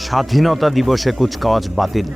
স্বাধীনতা দিবসে কুচকাওয়াজ বাতিল।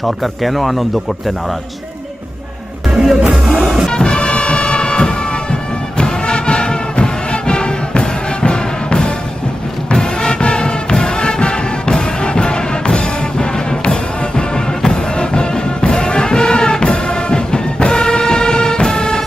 সরকার কেন আনন্দ করতে নারাজ?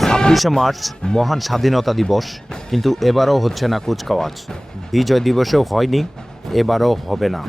ছাব্বিশে মার্চ, মহান স্বাধীনতা দিবস, কিন্তু এবারও হচ্ছে না কুচকাওয়াজ। বিজয় দিবসেও হয়নি, এবারও হবে না।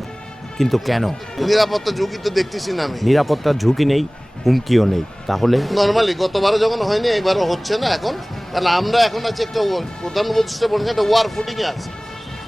কিন্তু কেন? নিরাপত্তা ঝুঁকি তো দেখতেছি না আমি। নিরাপত্তার ঝুঁকি নেই হুমকিও নেই। তাহলে? নর্মালি গতবারও যখন হয়নি এবারও হচ্ছে না এখন। কারণ আমরা এখন আছে একটা প্রধান উপদেষ্টা বলছেন একটা ওয়ার ফুটিংয়ে আছে।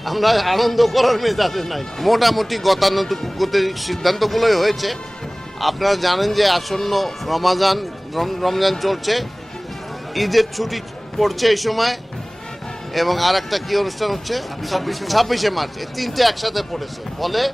আমরা আনন্দ করার মেজাজে নাই। মোটামুটি গতানুগত সিদ্ধান্তগুলোই হয়েছে। আপনারা জানেন যে আসন্ন রমাজান রম- রমজান চলছে। ঈদের ছুটি পড়ছে এই সময়। এবং আর একটা কি অনুষ্ঠান হচ্ছে? ছাব্বিশে মার্চ। এই তিনটে একসাথে পড়েছে। ফলে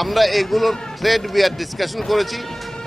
আমরা এগুলোর ট্রেড বিয়ার ডিসকাশন করেছি।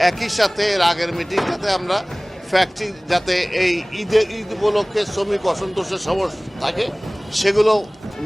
একই সাথে এর আগের মিটিংটাতে আমরা ফ্যাক্টরি যাতে এই ঈদে, ঈদ উপলক্ষে শ্রমিক অসন্তোষের সমস্যা থাকে, সেগুলো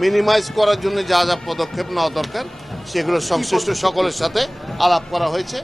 মিনিমাইজ করার জন্য যা যা পদক্ষেপ নেওয়া দরকার, সেগুলো সংশ্লিষ্ট সকলের সাথে আলাপ করা হয়েছে।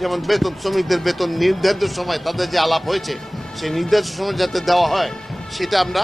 যেমন বেতন, শ্রমিকদের বেতন নির্ধারিত সময় তাদের যে আলাপ হয়েছে, সেই নির্ধারিত সময় যাতে দেওয়া হয়, সেটা আমরা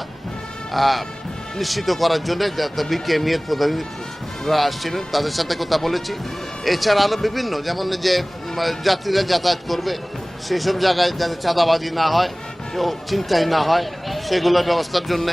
নিশ্চিত করার জন্য যাতে বিকেএমই এর প্রধানরা আসছিলেন, তাদের সাথে কথা বলেছি। এছাড়া আরও বিভিন্ন, যেমন যে যাত্রীরা যাতায়াত করবে সেই সব জায়গায় যাতে চাঁদাবাজি না হয়, কেউ চিন্তাই না হয় সেগুলোর ব্যবস্থার জন্য।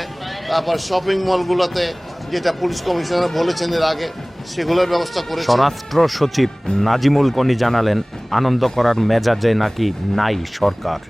তারপর শপিং মলগুলোতে যেটা পুলিশ কমিশনার বলেছেন এর আগে, সেগুলোর ব্যবস্থা করে স্বরাষ্ট্র সচিব নাজিমুল কনি জানালেন, আনন্দ করার মেজাজে নাকি নাই সরকার।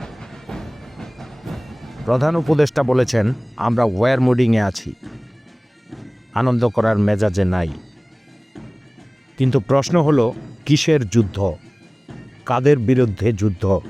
প্রধান উপদেষ্টা বলেছেন, আমরা ওয়্যার মুডিংয়ে আছি। আনন্দ করার মেজাজে নাই কিন্তু প্রশ্ন হলো, কিসের যুদ্ধ? কাদের বিরুদ্ধে যুদ্ধ?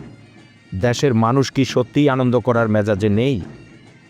দেশের মানুষ কি সত্যিই আনন্দ করার মেজাজে নেই,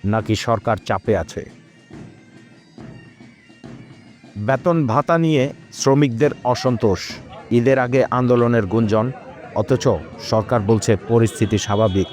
নাকি সরকার চাপে আছে? বেতন ভাতা নিয়ে শ্রমিকদের অসন্তোষ, ঈদের আগে আন্দোলনের গুঞ্জন, অথচ সরকার বলছে পরিস্থিতি স্বাভাবিক,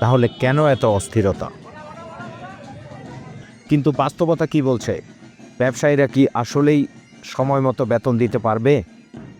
তাহলে কেন এত অস্থিরতা? কিন্তু বাস্তবতা কি বলছে? ব্যবসায়ীরা কি আসলেই সময় মতো বেতন দিতে পারবে?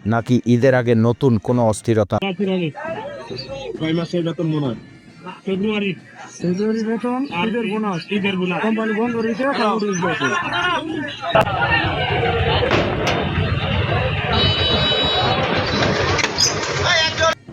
নাকি ঈদের আগে নতুন কোনো অস্থিরতা? ফেব্রুয়ারি মাসের বেতন মনে হয় ফেব্রুয়ারি। ফেব্রুয়ারি বেতন ঈদের বোনাস। ঈদের বোনাস। কোম্পানি বন্ধ রয়েছে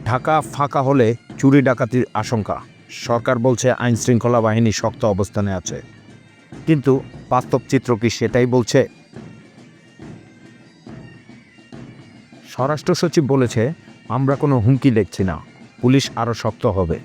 ঢাকা ফাঁকা হলে চুরি ডাকাতির আশঙ্কা। সরকার বলছে আইন শৃঙ্খলা বাহিনী শক্ত অবস্থানে আছে। কিন্তু বাস্তব চিত্র কি সেটাই বলছে? স্বরাষ্ট্র সচিব বলেছে, আমরা কোনো হুমকি দেখছি না, পুলিশ আরও শক্ত হবে।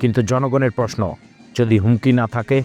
কিন্তু জনগণের প্রশ্ন, যদি হুমকি না থাকে,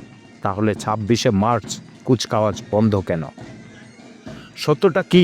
তাহলে ছাব্বিশে মার্চ কুচকাওয়াজ বন্ধ কেন? সত্যটা কি?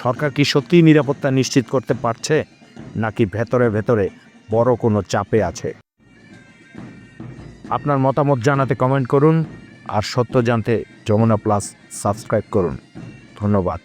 সরকার কি সত্যিই নিরাপত্তা নিশ্চিত করতে পারছে, নাকি ভেতরে ভেতরে বড় কোনো চাপে আছে? আপনার মতামত জানাতে কমেন্ট করুন, আর সত্য জানতে যমুনা প্লাস সাবস্ক্রাইব করুন। ধন্যবাদ।